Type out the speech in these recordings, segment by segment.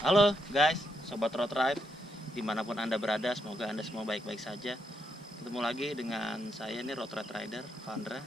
Halo guys, sobat road ride di mana pun anda berada, semoga anda semua baik-baik saja. Ketemu lagi dengan saya nih road ride rider Vandra,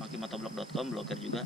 makimotoblog.com, blogger juga.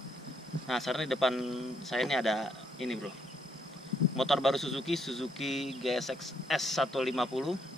Nah sekarang di depan saya ini ada ini bro, motor baru Suzuki, Suzuki GSX S150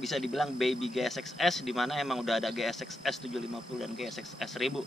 bisa dibilang baby GSX S di mana emang udah ada GSX S750 dan GSX S1000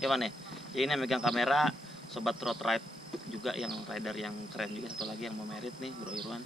ya mana ya Jadi ini yang megang kamera sobat road ride juga yang rider yang keren juga. Satu lagi yang mau merit nih Bro Irwan.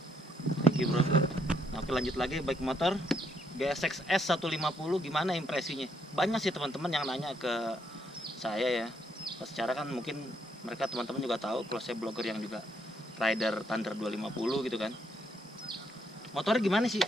Thank you bro. Nah, oke lanjut lagi baik motor. GSX S150 gimana impresinya? Banyak sih teman-teman yang nanya ke saya ya. Secara kan mungkin mereka teman-teman juga tahu kalau saya blogger yang juga rider Thunder 250 gitu kan. Motornya gimana sih?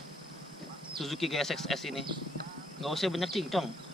Suzuki GSX S ini. Nggak usah banyak cincong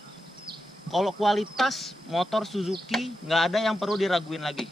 kalau kualitas motor Suzuki nggak ada yang perlu diraguin lagi.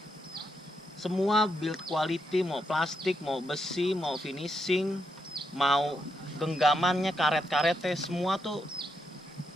Semua build quality mau plastik mau besi mau finishing mau genggamannya karet-karetnya semua tuh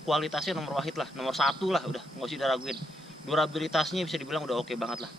kualitasnya nomor wahid lah nomor satu lah udah nggak usah diraguin. Durabilitasnya bisa dibilang udah oke banget lah.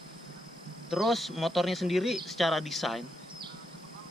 Terus motornya sendiri secara desain.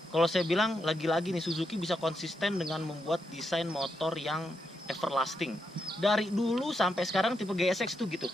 Kalau saya bilang lagi-lagi nih Suzuki bisa konsisten dengan membuat desain motor yang everlasting dari dulu sampai sekarang tipe GSX tuh gitu.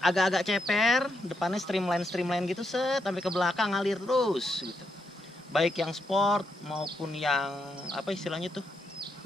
Agak-agak ceper depannya streamline streamline gitu set sampai ke belakang ngalir terus gitu. Baik yang sport maupun yang apa istilahnya tuh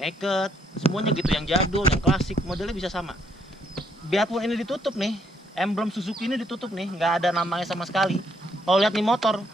naked semuanya gitu yang jadul yang klasik modelnya bisa sama. Biarpun ini ditutup nih emblem Suzuki ini ditutup nih nggak ada namanya sama sekali. Kalau lihat nih motor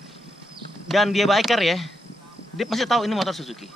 dan dia biker ya dia pasti tahu ini motor Suzuki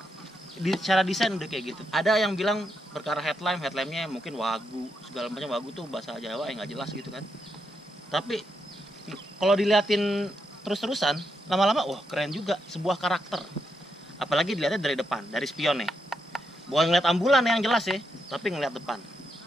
di secara desain udah kayak gitu. Ada yang bilang perkara headlamp headlampnya mungkin wagu segala macam wagu tuh bahasa Jawa yang nggak jelas gitu kan. Tapi kalau diliatin terus-terusan lama-lama wah keren juga sebuah karakter. Apalagi dilihatnya dari depan dari spionnya. Bukan ngeliat ambulan yang jelas ya tapi ngeliat depan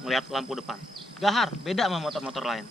ngeliat lampu depan. Gahar beda sama motor-motor lain.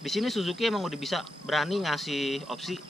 Di sini Suzuki emang udah bisa berani ngasih opsi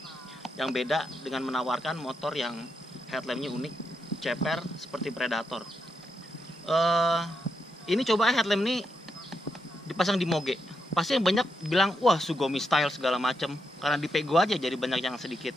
yang beda dengan menawarkan motor yang headlampnya unik ceper seperti Predator. Uh, ini coba headlamp ini dipasang di moge. Pasti yang banyak bilang wah Sugomi style segala macem. Karena di pego aja jadi banyak yang sedikit.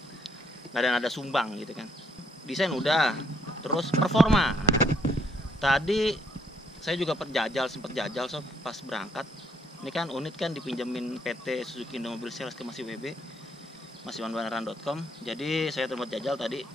Nggak ada nada sumbang gitu kan. Desain udah terus performa. Nah, tadi saya juga perjajal sempat jajal sob pas berangkat. Ini kan unit kan dipinjemin PT Suzuki Indomobil Sales ke masih WB masih wanwanaran.com jadi saya tempat jajal tadi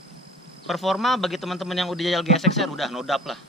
performa bagi teman-teman yang udah jajal GSXR udah nodap lah.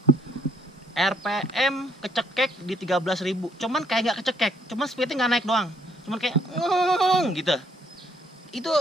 RPM kecekek di 13.000 cuman kayak nggak kecekek cuman speednya nggak naik doang. Cuman kayak ngeng gitu. Itu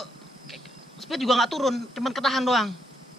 speed juga nggak turun cuman ketahan doang.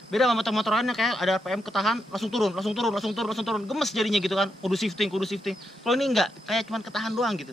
Beda sama motor-motor lainnya kayak ada RPM ketahan langsung turun langsung turun langsung turun langsung turun. Gemes jadinya gitu kan. Kudu shifting kudu shifting. Kalau ini enggak kayak cuman ketahan doang gitu.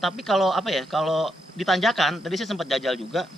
Tapi kalau apa ya kalau ditanjakan tadi saya sempat jajal juga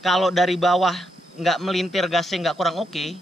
kalau dari bawah nggak melintir gasnya nggak kurang oke okay,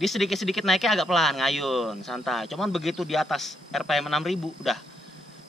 dia sedikit sedikit naiknya agak pelan ngayun santai. Cuman begitu di atas RPM 6000 udah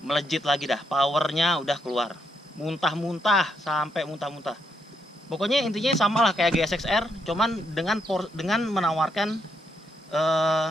melejit lagi dah powernya udah keluar. Muntah-muntah sampai muntah-muntah. Pokoknya intinya sama lah kayak GSXR cuman dengan por, dengan menawarkan uh,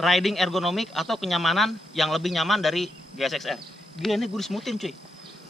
riding ergonomik atau kenyamanan yang lebih nyaman dari GSXR gila ini gue semutin cuy.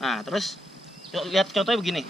Nah terus lihat contohnya begini.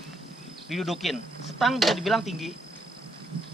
Didudukin. Stang bisa dibilang tinggi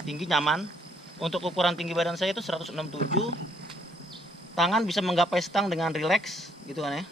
tinggi nyaman. Untuk ukuran tinggi badan saya itu 167 tangan bisa menggapai stang dengan rileks gitu kan ya.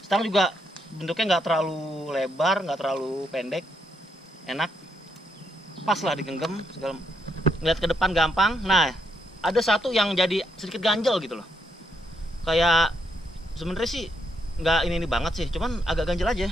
Stang juga bentuknya nggak terlalu lebar nggak terlalu pendek. Enak. Pas lah digenggam segala ngeliat ke depan gampang. Nah ada satu yang jadi sedikit ganjel gitu loh. Kayak sebenarnya sih nggak ini ini banget sih cuman agak ganjel aja.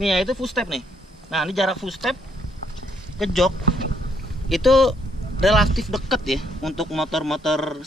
Nih ya itu full step nih. Nah ini jarak full step ke jok itu relatif deket ya untuk motor-motor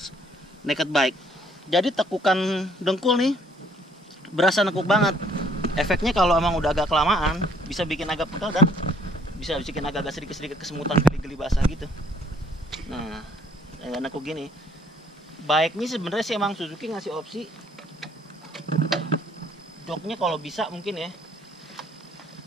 naked bike. Jadi tekukan dengkul nih berasa nekuk banget. Efeknya kalau emang udah agak kelamaan bisa bikin agak pegal dan bisa bikin agak-agak sedikit-sedikit kesemutan geli-geli basah gitu. Nah kayak aku gini. Baiknya sebenarnya sih emang Suzuki ngasih opsi. Joknya kalau bisa mungkin ya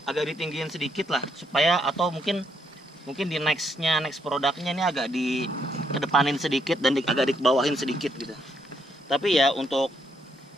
agak ditinggiin sedikit lah supaya atau mungkin mungkin di nextnya next produknya ini agak di kedepanin sedikit dan di, agak dikebawahin sedikit gitu. Tapi ya untuk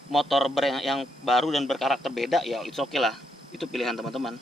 motor yang baru dan berkarakter beda ya itu oke okay lah. Itu pilihan teman-teman.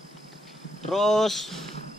Terus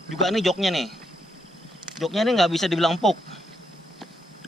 juga nih joknya nih. Joknya ini nggak bisa dibilang empuk.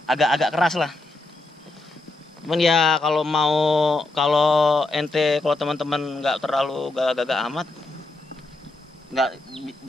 Agak-agak keras lah. Cuman ya kalau mau kalau ente kalau teman-teman nggak terlalu gagak-gagak amat nggak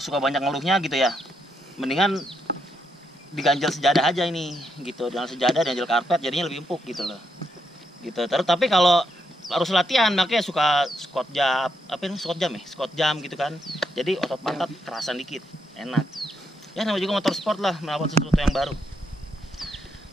suka banyak ngeluhnya gitu ya mendingan diganjel sejadah aja ini gitu. Dengan sejadah diganjel karpet jadinya lebih empuk gitu loh. Gitu. Terus tapi kalau harus latihan makanya suka squat jam apa ini squat jam ya? Squat jam gitu kan. Jadi otot pantat kerasan dikit enak. Ya namanya juga motor sport lah melakukan sesuatu yang baru.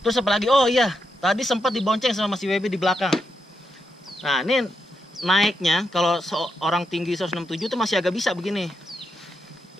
Terus apa lagi oh iya. Tadi sempat dibonceng sama si WB di belakang. Nah ini naiknya kalau seorang tinggi 167 itu masih agak bisa begini.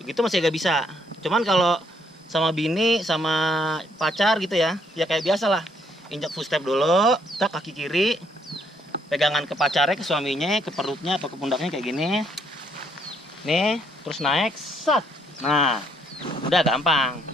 Gitu masih agak bisa cuman kalau sama bini sama pacar gitu ya ya kayak biasa lah. Injak footstep dulu tak kaki kiri pegangan ke pacarnya ke suaminya ke perutnya atau ke pundaknya kayak gini. Nih terus naik sat nah udah gampang.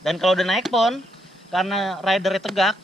Dan kalau udah naik pon karena ridernya tegak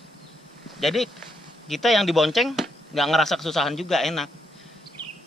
jadi kita yang dibonceng nggak ngerasa kesusahan juga enak.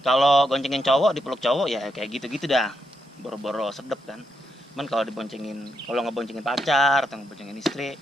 Kalau goncengin cowok dipeluk cowok ya kayak gitu-gitu dah. Boro-boro sedep kan cuman kalau diboncengin kalau ngeboncengin pacar atau ngeboncengin istri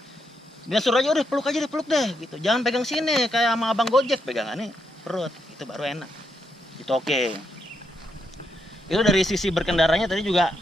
dia suruh aja udah peluk aja deh peluk deh gitu. Jangan pegang sini kayak sama abang gojek pegangannya perut. Itu baru enak. Itu oke. Itu dari sisi berkendaranya tadi juga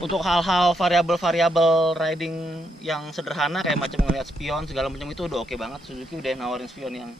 untuk hal-hal variabel-variabel riding yang sederhana kayak macam ngeliat spion segala macam itu udah oke banget. Suzuki udah nawarin spion yang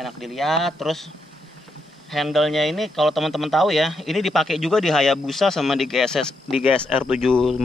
enak dilihat terus handle-nya ini kalau teman-teman tahu ya ini dipakai juga di Hayabusa sama di GSS di GSR 750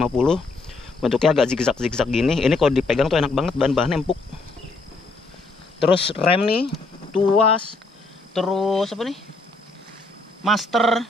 bentuknya agak zigzag zigzag gini. Ini kalau dipegang tuh enak banget bahan-bahan empuk. Terus rem nih tuas terus apa nih? Master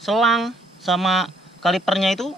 selang sama kalipernya itu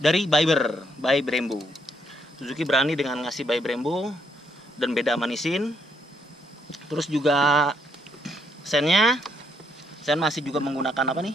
dari Byber by Brembo Suzuki berani dengan ngasih by Brembo dan beda manisin terus juga sennya sen masih juga menggunakan apa nih?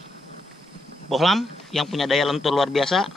Bohlam yang punya daya lentur luar biasa.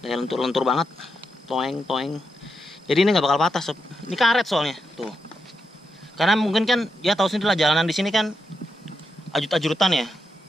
Daya lentur lentur banget. Toeng toeng. Jadi ini nggak bakal patah sob. Ini karet soalnya. Tuh. Karena mungkin kan ya tahu sendiri lah jalanan di sini kan ajut-ajutan ya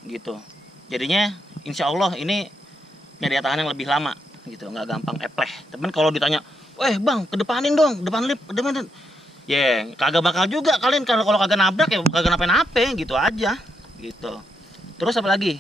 gitu. Jadinya insya Allah ini nyari tangan yang lebih lama gitu. Nggak gampang epleh. Temen kalau ditanya eh bang kedepanin dong depan lip depan ya yeah, kagak bakal juga kalian kalau kalau kagak nabrak ya kagak nape-nape gitu aja gitu. Terus apa lagi?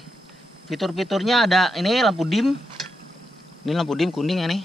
Fitur-fiturnya ada ini lampu dim. Ini lampu dim kuning ya nih.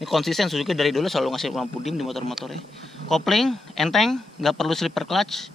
Ini konsisten Suzuki dari dulu selalu ngasih lampu dim di motor-motornya. Kopling enteng nggak perlu slipper clutch.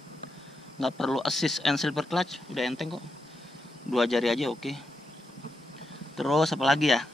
Nggak perlu assist and slipper clutch udah enteng kok. Dua jari aja oke. Okay. terus apa lagi ya?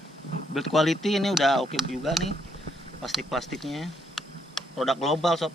Build quality ini udah oke okay juga nih plastik-plastiknya produk global sob.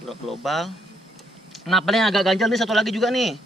Produk global. Nah paling agak ganjal nih satu lagi juga nih.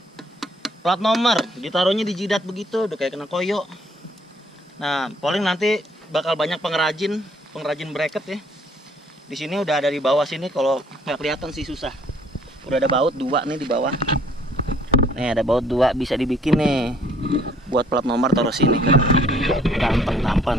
Plat nomor. Ditaruhnya di jidat begitu udah kayak kena koyo. Nah paling nanti bakal banyak pengrajin pengrajin bracket ya. Di sini udah ada di bawah sini kalau nggak kelihatan sih susah. Udah ada baut dua nih di bawah. Nih ada baut dua bisa dibikin nih. Buat plat nomor taruh sini kan gampang tampan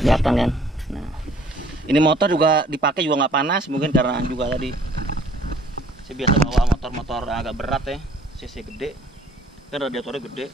kelihatan kan ini motor juga dipakai juga nggak panas mungkin karena juga tadi saya biasa bawa motor-motor agak berat ya cc gede kan radiatornya gede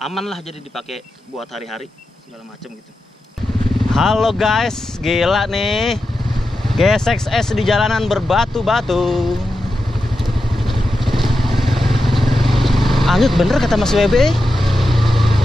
aman lah jadi dipakai buat hari-hari segala macam gitu Halo guys, gila nih. GSXS di jalanan berbatu-batu. Anjut bener kata Mas WB.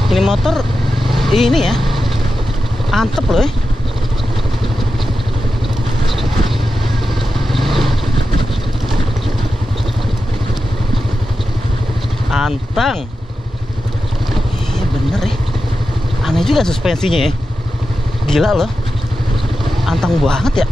Ini motor ini ya. Antep loh ya. Antang. Iya bener ya. Aneh juga suspensinya ya gila loh antang banget ya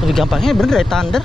lebih gampangnya bener dari Thunder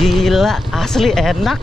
gila asli enak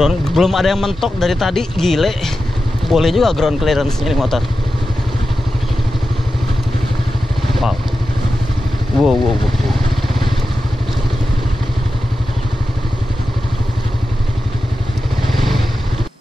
ground belum ada yang mentok dari tadi gile boleh juga ground clearance ini motor wow wow wow, wow.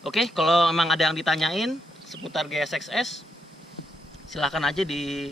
Oke, kalau memang ada yang ditanyain seputar GSXS, silahkan aja di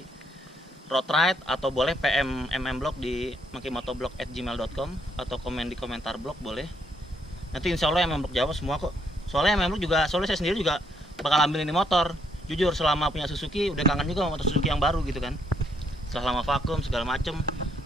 road ride atau boleh PM MM blog di makimotoblog@gmail.com atau komen di komentar blog boleh. Nanti insya Allah MM blog jawab semua kok. Soalnya MM blog juga, soalnya saya sendiri juga bakal ambil ini motor. Jujur selama punya Suzuki udah kangen juga sama motor Suzuki yang baru gitu kan. Setelah lama vakum segala macem,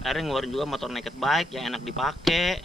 akhirnya ngeluarin juga motor naked bike yang enak dipakai.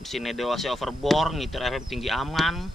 Mesinnya dewasa overbore, ngitir FM tinggi aman,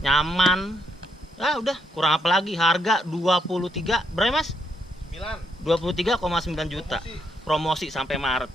nyaman. Ah udah, kurang apa lagi? Harga 23 berapa Mas? 23,9 juta. Promosi Promosi sampai Maret.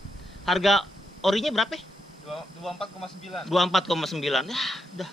Harga orinya berapa? dua- 24,9. 24,9. Ya, udah.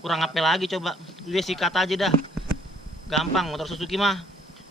Kurang apa lagi coba. Dia sikat aja dah. Gampang motor Suzuki mah.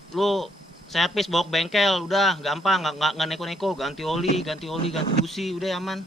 Lu servis bawa ke bengkel, udah gampang, nggak nggak neko-neko, ganti oli, ganti oli, ganti busi, udah aman.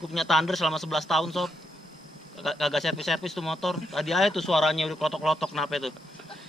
Gue punya Thunder selama 11 tahun sob. Kagak kagak servis-servis tuh motor. Tadi aja tuh suaranya udah klotok-klotok kenapa itu?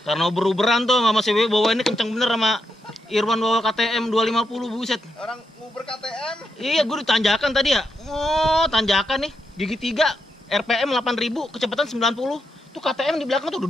Karena uber-uberan tuh sama si bawa ini kenceng bener sama Irwan bawa KTM 250 buset. Orang nguber KTM. Iya, gue ditanjakan tadi ya. Oh, tanjakan nih. Gigi 3, RPM 8000, kecepatan 90. Tuh KTM di belakang tuh.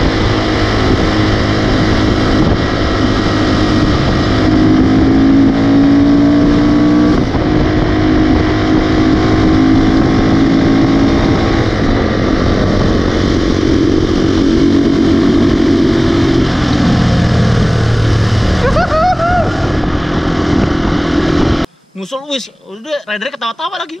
Ridernya ketawa-tawa lagi.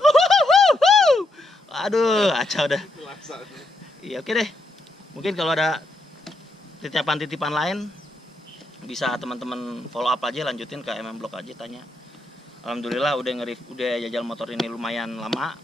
Aduh, acau dah. Iya, oke deh. Mungkin kalau ada titipan-titipan lain bisa teman-teman follow up aja lanjutin ke MM Blog aja tanya. Alhamdulillah udah ngerif udah jajal motor ini lumayan lama.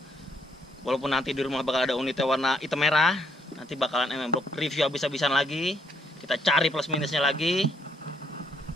Walaupun nanti di rumah bakal ada unitnya warna hitam merah, nanti bakalan MM Blog review habis-habisan lagi. Kita cari plus minusnya lagi.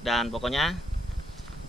Dan pokoknya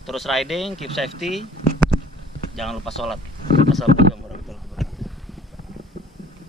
terus riding, keep safety. Jangan lupa sholat.